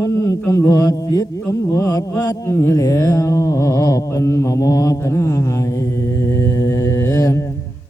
คนตำรวจติดตำรวจวัดนี่แล้วเป็นมามอตนาให้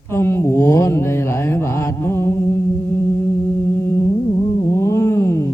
ทำบุญได้หลายบาทน้อง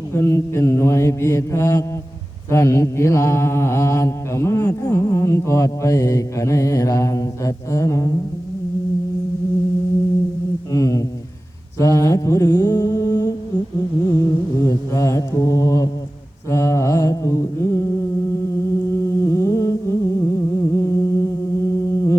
เป็นเป็นหน่วยพิทักษ์สันติลานกมาทานทอดไปกันในลานสัตนาสาธุเดือสาธุ สาธุเดื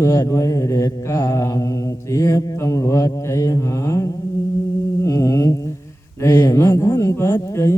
อด้วยเด็ดกางเสียบตำรวจใจหายได้มาท่านปัจจัย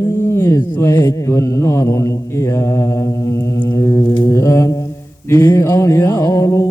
สวยจนนอนเกียงดีเอาเหลียวเอาลู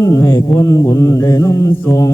นให้คนบุญได้น้ำส่ง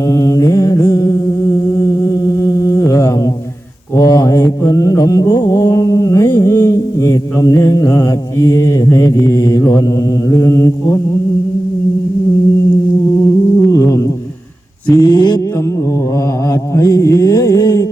เพิ่นดำรงให้ตำแหน่งนาทีให้ดีล้นลื่อนคนสีตำรวจไทย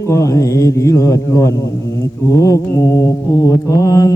ก็ให้ดีเลิศล้นทุกหมู่ผู้ทอน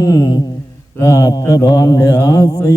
ราชดรเดียสี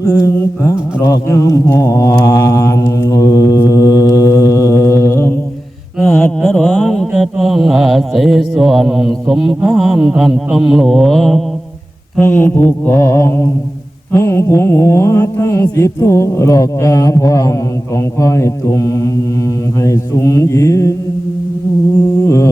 พึ่งพระดอกน้ำหอนเออ ราชดระต้องอาศัยส่วนสมภารท่านตำรวจทั้งผู้กอง ทั้งผู้หัว ทั้งสิบทุรอกกาพร้อมต้องคอยตุ่มให้สุมยื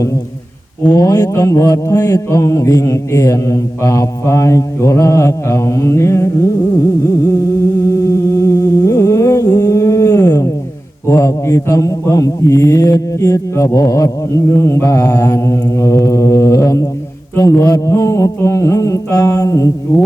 นโอ้ยตำรวจให้ต้องวิ่งเตียนปราบไฟโจรกรรมเนี่ยหรือ พวกที่ทำความผิดคิดกบดเมืองบ้านเออตำรวจเฮาต้องน้ำตาลจู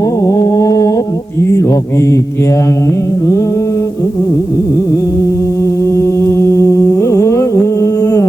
บจีดอกอีเกียงเอ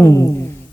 อ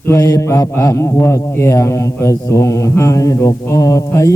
ช่วยปราบปรามพวกเกียงประสงค์ให้ดอกกอไทย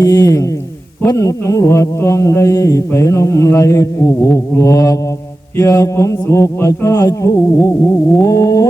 คนตำรวจต้องได้ไปน้ำไหลผู้บุกลวก เพื่อความสุขประชาช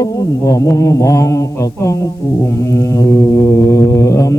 นบ่มองมองก็กองตุ่มเอิ่ม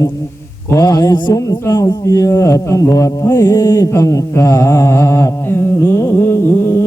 ขอให้สมเศร้าเสียตำรวจให้ทั้งชาติเหลื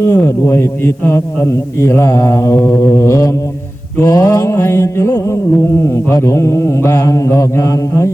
อด้วยพิทักษ์สันติลาวจวงให้เจริญลุงพระดงบานดอกงานไทย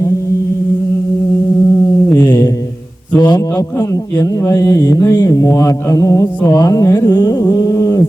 สวมกับคำเขียนไว้ในหมวดอนุสรณ์หรือ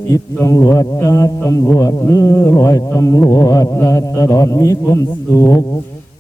สิบตำรวจกาตำรวจหรือรอยตำรวจราษฎรมีความสุข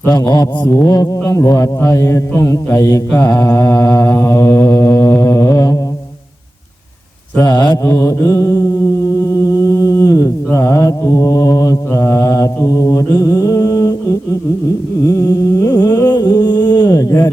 สงบสุขตำรวจไทยต้องใจกล้าสาธุเดือสาธุสาธุเดือ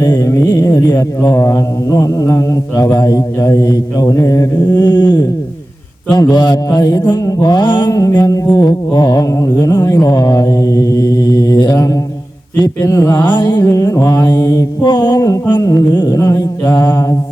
ได้มีเรียดร้อนนอนนั่งสบายใจเจ้าเนรตำรวจไทยทั้งขวางเมียนผู้กองหรือนายลอยที่เป็นหลายหรือหน่อยพงพันหรือนายจา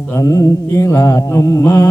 สันติลาดนมมา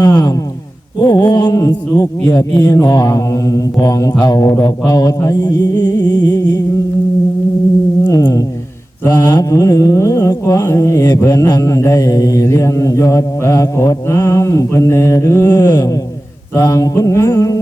ผู้มสุขเกียพี่น้องพองเท่าดอกเผาไทย สาธุหนือกว่าเพื่อนนั้นได้เรียนยอดปรากฏน้ำเพื่อนในเรื่องสร้างคุณงาม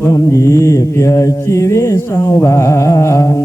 ความดีเพื่อชีวิตชาวบ้าน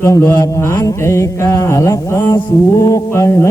ตำรวจฐานใจการักษาสุขไปใน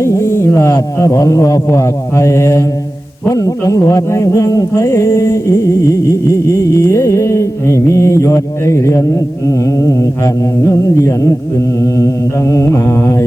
ราชดรว่ากไทยคนตำรวจในเมืองไทยไม่มี ยศได้เรียนขันเงินเรียนขึ้นดังหมาย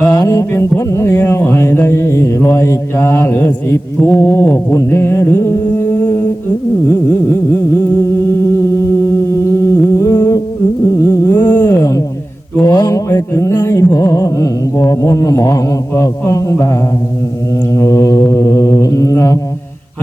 การเป็นผลเลี้ยวให้ได้ลอยจาเหลือสิบทูพุ่นเหรือจวงไปถึงในพนบ่มนมองก็ฟ้องบาง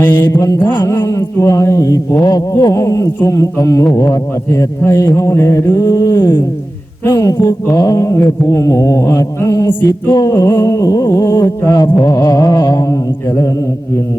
ให้พันธาน้ำช่วยปกป้องชุมตำรวจประเทศไทยเฮาแน่ดื้อทั้งผู้กองและผู้หมวดทั้งสิบตัวจะพร้อมเจริญขึ้น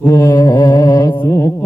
ขอสุข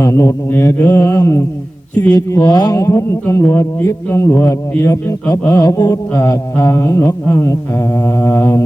มนุษย์เนี่ยเดิมชีวิตของคนตำรวจยิบตำรวจเปรียบกับอาวุธตาทางนกทางขาม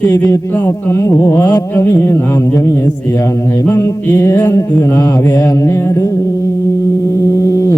ชีวิตเราตำรวจจะมีน้ำจะมีเสียงให้มันเปลี่ยนคือหน้าแวนเนี่ยเด้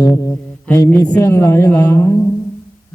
อให้มีเส้นหลายหลาย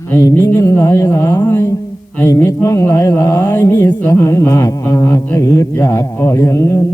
ให้มีเงินหลายหลายให้มีท้องหลายหลายมีสหายมากมาจะอึดอยากก็เลี้ยงเงิน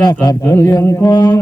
ยากัดเกินเลี้ยงคล้อง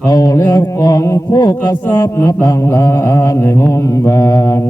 เขาเลี้ยงของผู้กระซับนับดังลาในห้องบ้าน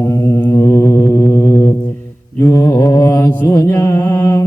อยู่สุญญาม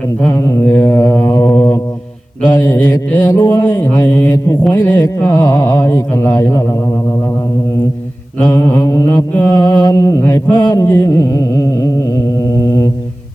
กันพังเดียวได้แต่รวยให้ทุกหวยเลขกายกันไหลละละละละละละนางนับเกินให้เพิ่นยิ่ง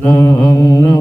นางนับ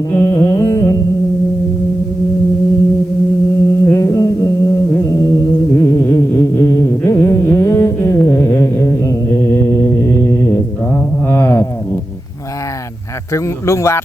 ถึงลุงวัด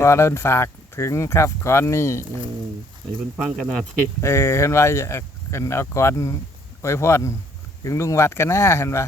พอเดินฝากถึงครับก่อนนี่ไอ้เพิ่นฟังกันนาทีเออเห็นว่าอยากเห็นเอาก่อนไว้พรถึงลุงวัดกันนะเห็นว่า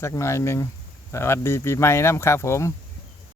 จักหน่อยหนึ่งสวัสดีปีใหม่น้ำครับผม